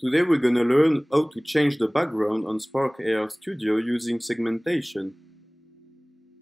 Today we're gonna learn how to change the background on Spark AR Studio using segmentation.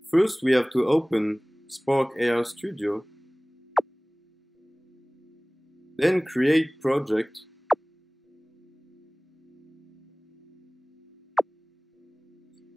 First we have to open Spark AR Studio, then create project,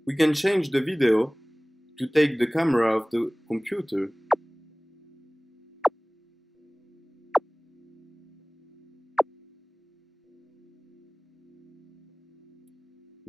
we can change the video to take the camera of the computer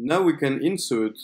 Now we can insert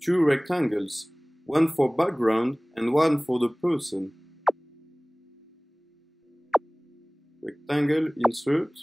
two rectangles, one for background and one for the person. Rectangle, insert.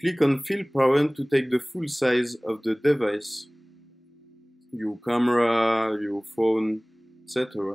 Click on Fill Parent to take the full size of the device, your camera, your phone, etc.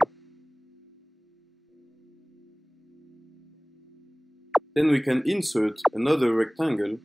Then we can insert another rectangle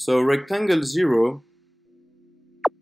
So rectangle 0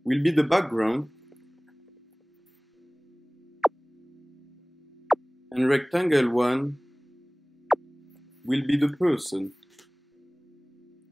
will be the background and rectangle 1 will be the person.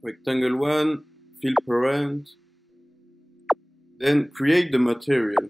Rectangle 1, fill parent, then create the material.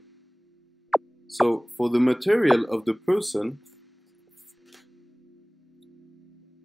So for the material of the person,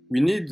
we need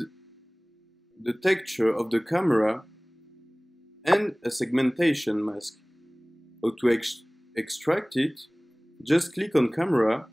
the texture of the camera and a segmentation mask. How to ex extract it? Just click on camera,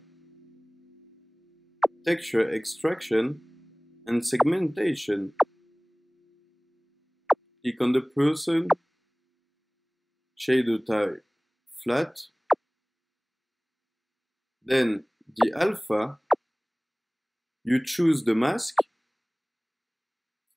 texture extraction, and segmentation. Click on the person, shader type flat, then the alpha, you choose the mask,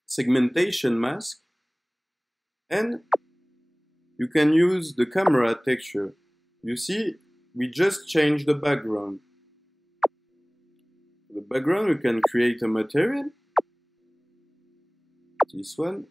segmentation mask, and you can use the camera texture. You see, we just changed the background. The background, we can create a material. This one.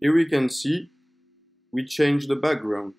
Here we can see we change the background.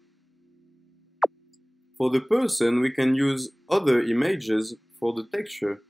For the person, we can use other images for the texture.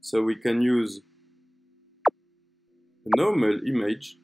So we can use a normal image.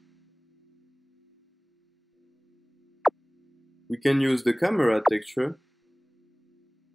We can use the camera texture,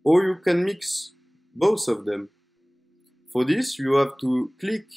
or you can mix both of them. For this, you have to click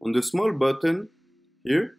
on the small button here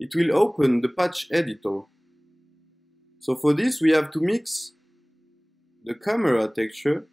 it will open the patch editor. So for this we have to mix the camera texture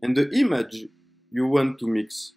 and the image you want to mix.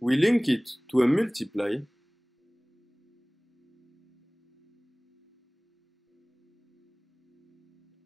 We link it to a multiply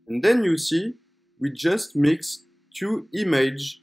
and then you see we just mix two image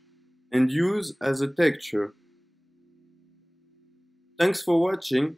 and use as a texture. Thanks for watching